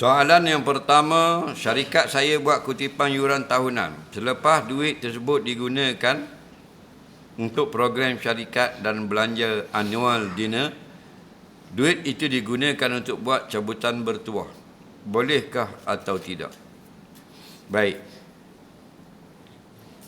Soalan yang pertama, syarikat saya buat kutipan yuran tahunan. Selepas duit tersebut digunakan untuk program syarikat dan belanja annual dinner, duit itu digunakan untuk buat cabutan bertuah. Bolehkah atau tidak? Baik.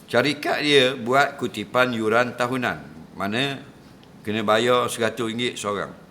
Syarikat dia buat kutipan yuran tahunan. Mana kena bayar RM100 seorang.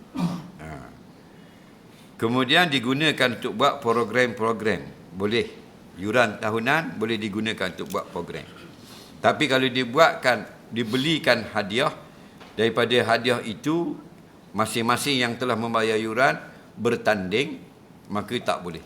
Kemudian digunakan untuk buat program-program. Boleh. Yuran tahunan boleh digunakan untuk buat program. Tapi kalau dibuatkan, dibelikan hadiah, daripada hadiah itu, masing-masing yang telah membayar yuran bertanding, maka tak boleh.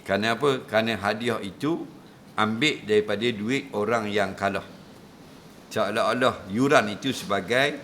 Kerana apa? Kerana hadiah itu ambil daripada duit orang yang kalah. Seolah-olah yuran itu sebagai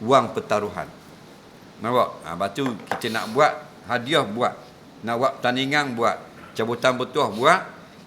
wang pertaruhan. Nampak? Ha, lepas tu kita nak buat hadiah buat. Nak buat pertandingan buat. Cabutan bertuah buat.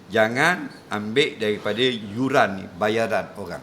Jangan ambil daripada yuran bayaran orang.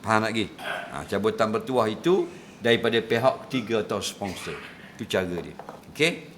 Faham lagi? Ha, cabutan bertuah itu daripada pihak ketiga atau sponsor. Itu cara dia. Okey?